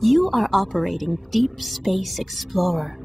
You are operating Deep Space Explorer,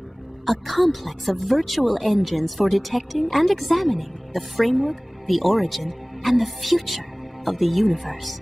a complex of virtual engines for detecting and examining the framework, the origin, and the future of the universe.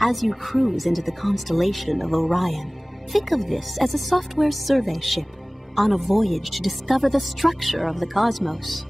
As you cruise into the constellation of Orion, think of this as a software survey ship on a voyage to discover the structure of the cosmos.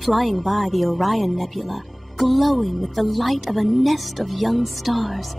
Flying by the Orion Nebula, glowing with the light of a nest of young stars.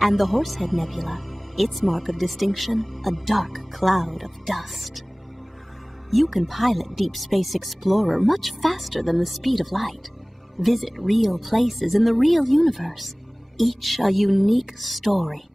And the Horsehead Nebula, its mark of distinction, a dark cloud of dust. You can pilot Deep Space Explorer much faster than the speed of light. Visit real places in the real universe, each a unique story.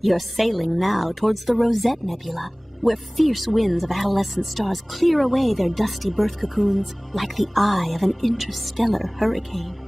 You're sailing now towards the Rosette Nebula, where fierce winds of adolescent stars clear away their dusty birth cocoons like the eye of an interstellar hurricane.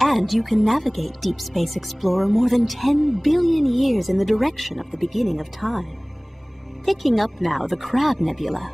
And you can navigate Deep Space Explorer more than 10 billion years in the direction of the beginning of time. Picking up now the Crab Nebula,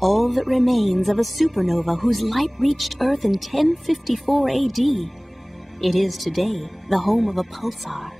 all that remains of a supernova whose light reached Earth in 1054 AD. It is today the home of a pulsar.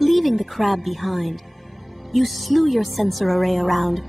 Leaving the crab behind, you slew your sensor array around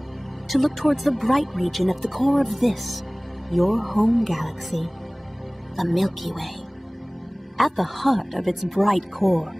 to look towards the bright region at the core of this, your home galaxy, the Milky Way. At the heart of its bright core,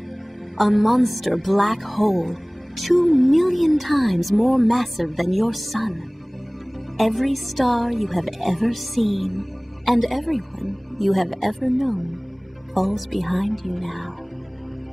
a monster black hole, two million times more massive than your sun. Every star you have ever seen, and everyone you have ever known, falls behind you now.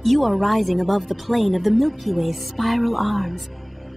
You are rising above the plane of the Milky Way's spiral arms,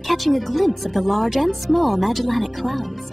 catching a glimpse of the large and small Magellanic Clouds,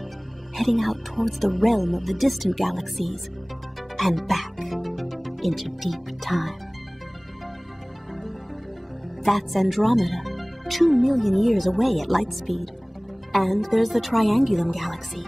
heading out towards the realm of the distant galaxies, and back into deep time. That's Andromeda, two million years away at light speed. And there's the Triangulum Galaxy,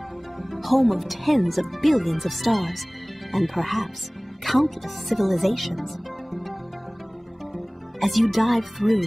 home of tens of billions of stars, and perhaps countless civilizations. As you dive through,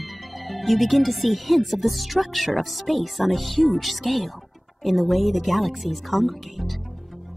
you begin to see hints of the structure of space on a huge scale in the way the galaxies congregate.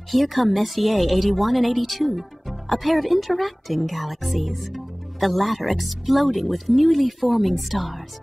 Here come Messier 81 and 82, a pair of interacting galaxies, the latter exploding with newly forming stars.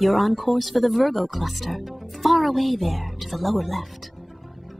You're on course for the Virgo cluster, far away there to the lower left.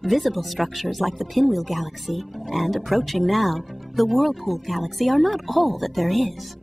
Visible structures like the Pinwheel Galaxy, and approaching now, the Whirlpool Galaxy are not all that there is.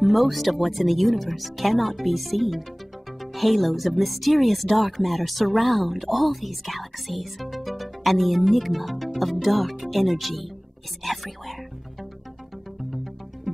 Most of what's in the universe cannot be seen. Halos of mysterious dark matter surround all these galaxies, and the enigma of dark energy is everywhere.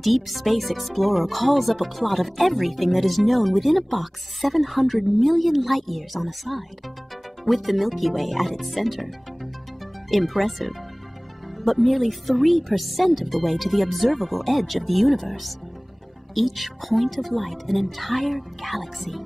Deep Space Explorer calls up a plot of everything that is known within a box 700 million light years on a side, with the Milky Way at its center. Impressive, but merely 3% of the way to the observable edge of the universe each point of light an entire galaxy,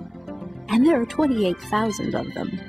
and there are 28,000 of them,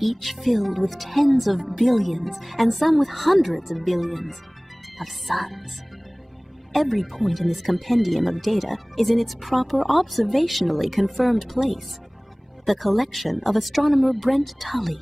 each filled with tens of billions, and some with hundreds of billions, of suns. Every point in this compendium of data is in its proper observationally confirmed place, the collection of astronomer Brent Tully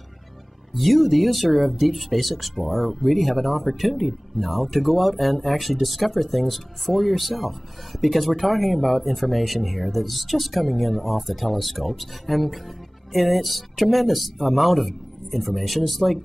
you, the user of Deep Space Explorer, really have an opportunity now to go out and actually discover things for yourself. Because we're talking about information here that's just coming in off the telescopes, and in its tremendous amount of information, it's like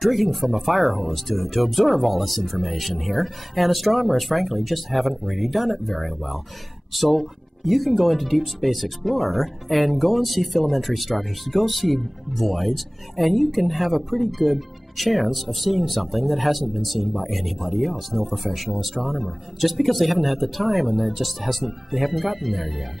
drinking from a fire hose to, to absorb all this information here, and astronomers, frankly, just haven't really done it very well. So you can go into Deep Space Explorer and go and see filamentary structures, go see voids, and you can have a pretty good chance of seeing something that hasn't been seen by anybody else, no professional astronomer. Just because they haven't had the time and it just hasn't they haven't gotten there yet.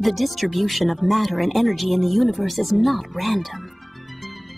The distribution of matter and energy in the universe is not random.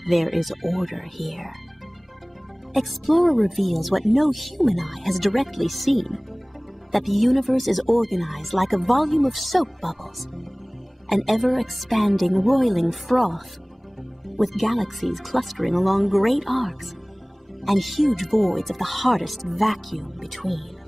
There is order here. Explorer reveals what no human eye has directly seen that the universe is organized like a volume of soap bubbles, an ever-expanding, roiling froth, with galaxies clustering along great arcs, and huge voids of the hardest vacuum between.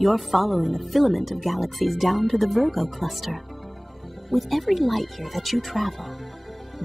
You're following a filament of galaxies down to the Virgo cluster. With every light year that you travel,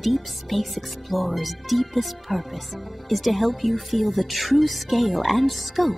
Deep Space Explorer's deepest purpose is to help you feel the true scale and scope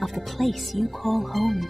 of the place you call home.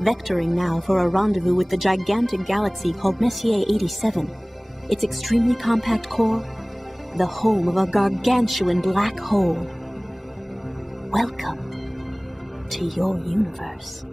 vectoring now for a rendezvous with the gigantic galaxy called Messier 87. Its extremely compact core, the home of a gargantuan black hole. Welcome to your universe.